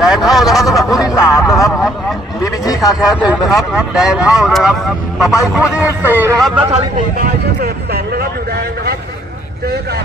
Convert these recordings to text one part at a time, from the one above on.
ยอดเลยอะแดงเข้านะครับสำหรับคู่ที่สามนะครับบีบีจีคาแคร์หนึ่งนะครับ แดงเข้านะครับ ต่อไปคู่ที่สี่นะครับนัทชาลิตีบายชื่อเสพสองนะครับอยู่แดงนะครับเจอกับ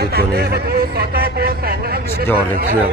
ดูตัวนี้ครับสจโปรสองนะครับอยู่สุดยอดเลยเครื่อง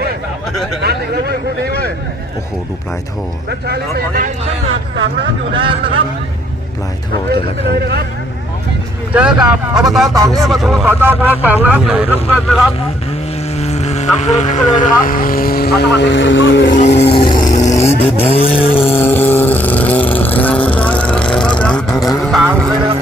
นัดอีกแล้วเว้ยคู่นี้เว้ยโอ้โหดูปลายท่อนัทชาลิตีบายชื่อหนักสองนะครับอยู่แดงนะครับปลายท่อแต่ละคันเจอกับอบตสองเนี่ยประตูสจโปรสองนะครับอยู่น้ำเงินนะครับ นำตัวขึ้นไปเลยนะครับเอาสวัสดีครับตามเลยนะครับ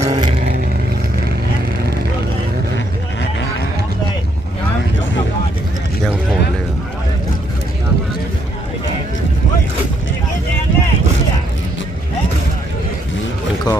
ยังโหดเลยอะมันก็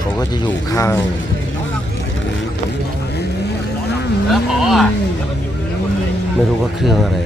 เขาก็จะอยู่ข้าง ไม่รู้ว่าเครื่องอะไร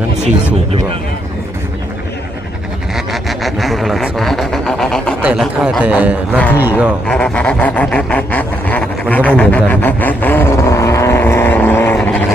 นั่นซีสูบหรือเปล่าแล้วก็กำลังซ่อมแต่ละค่ายแต่หน้าที่ก็ มันก็ไม่เหมือนกัน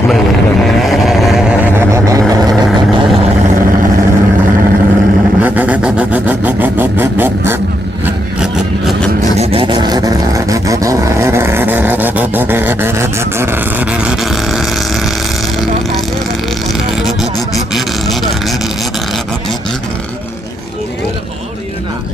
ไม่เหมือนกัน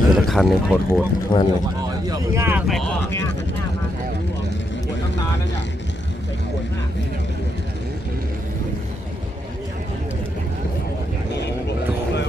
แต่ละคันเนี่ยโหดๆทั้งนั้นเลย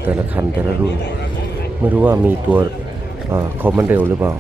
แต่ละคันแต่ละรุ่น ไม่รู้ว่ามีตัวคอมมันเร็วหรือเปล่า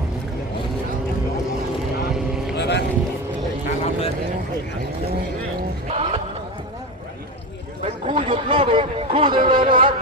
เป็นคู่หยุดรอบอีกคู่หนึ่งเลยนะครับ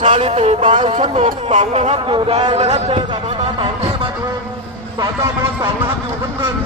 ชาลิตูบายชั้นหกสองนะครับอยู่แดงนะครับเจอกับมอตสองที่มาดูสจมสองนะครับอยู่น้ำเงิน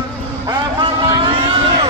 ออกมาแล้ว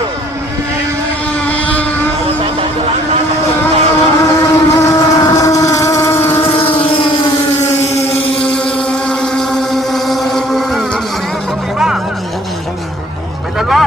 เป็นตันว่า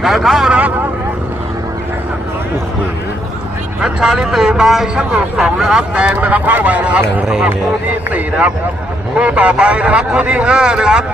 แดงเข้านะครับโอ้โห นัชชาลิตีบายช่างหลบสองนะครับแดงนะครับเข้าไปนะครับแรงแรงเลยคู่ที่สี่นะครับคู่ต่อไปนะครับคู่ที่ห้านะครับ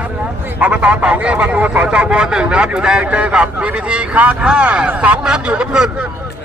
อบตสองนี่ประตูสจบัวหนึ่งนะครับ อยู่แดงเจอกับบีบีทีคาแค่สองนัดอยู่น้ำเงิน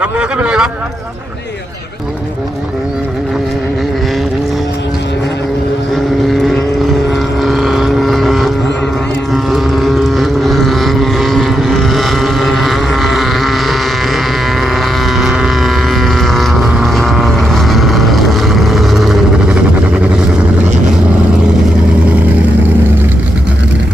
นำมือขึ้นไปเลยครับ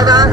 Gaga.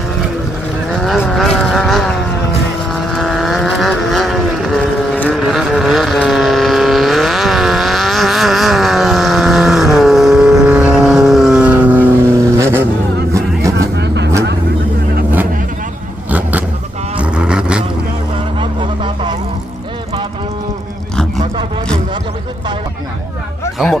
ทั้งหมด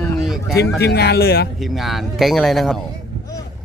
ทีมทีมงานเลยเหรอทีมงานแก๊งอะไรนะครับ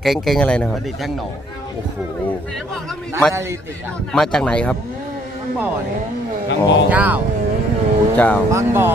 แก๊งแก๊งอะไรนะครับปรดิแท่งหนอโอ้โหมามาจากไหนครับบางบ่อเนี่ยบางบ่อเจ้าเจ้าบางบ่อ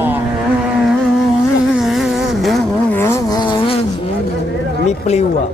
มีปลิวอะ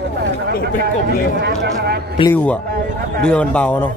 เป็นกบเลยปลิวอะเรือมันเบาเนาะ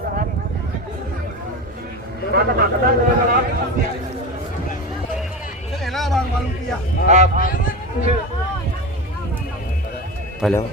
ไปแล้ว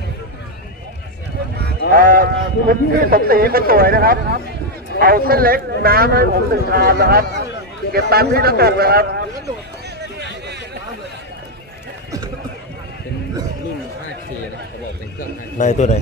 เอ่อคุณพี่สมศรีคนสวยนะครับ เอาเส้นเล็กน้ำให้ผมหนึ่งชามนะครับ เก็บตังค์ที่น้ำตกนะครับนายตัวไหน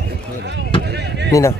นี่นะ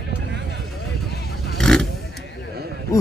อู้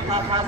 มาว้า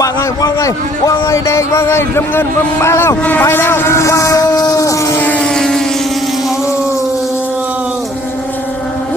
ว่าไงว่าไงว่าไงแดงว่าไงน้ำเงินมันมาแล้วไปแล้ว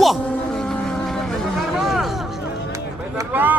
ว้าวว้า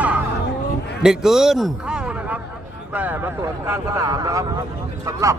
เด็ดเกินเข้านะครับแต่มาสวนการสนามนะครับสำหรับ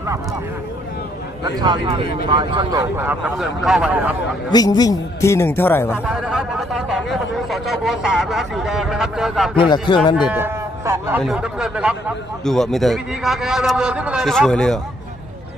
นักชาลีบายช่างโหนกนะครับน้ำเงินเข้าไปนะครับวิ่งวิ่งทีหนึ่งเท่าไหร่วะไปนะครับอบตสองเนี่ยประตูสจบัวสามนะครับสีแดงนะครับเจอกับนี่แหละเครื่องนั้นเด็ดอะสองนะครับอยู่น้ำเงินนะครับดูอะมีแต่วิธีการแข่งขันดำเนินขึ้นไปเลยนะคสรับวยๆเลยอะ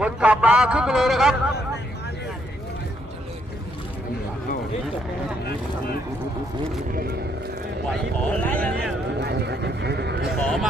วนกลับมาขึ้นไปเลยนะครับ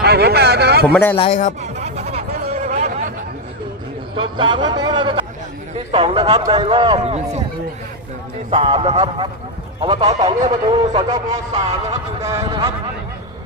ไอ้หัวแปดนะครับผมไม่ได้ไลค์ครับ จบจากวันนี้เราจะที่สองนะครับในรอบที่สามนะครับอบตสองเนี่ยประตูสจบสามนะครับอยู่แดงนะครับ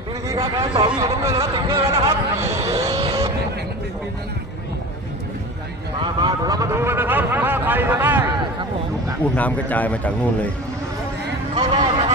พีพีทีครับสองอยู่น้ำเงินนะครับติดเงินแล้วนะครับ มามาเดี๋ยวเรามาดูกันนะครับว่าใครจะได้อู้น้ำกระจายมาจากนู่นเลยเข้ารอบ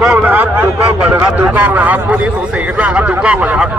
กล้องนะครับดูกล้องก่อนนะครับดูกล้องนะครับผู้นี้สูสีกันมากครับดูกล้องก่อนนะครับ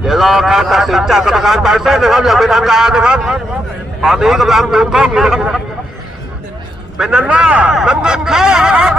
เดี๋ยวรอการตัดสินจากกรรมการปลายเส้นนะครับอย่างเป็นทางการนะครับ ตอนนี้กำลังดูกล้องอยู่นะครับเป็นนั้นว่าน้ำเงินเข้านะครับ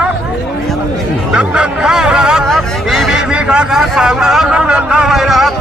น้ำเงินเข้านะครับ BBP คาคาสองนะครับน้ำเงินเข้าไปนะครับ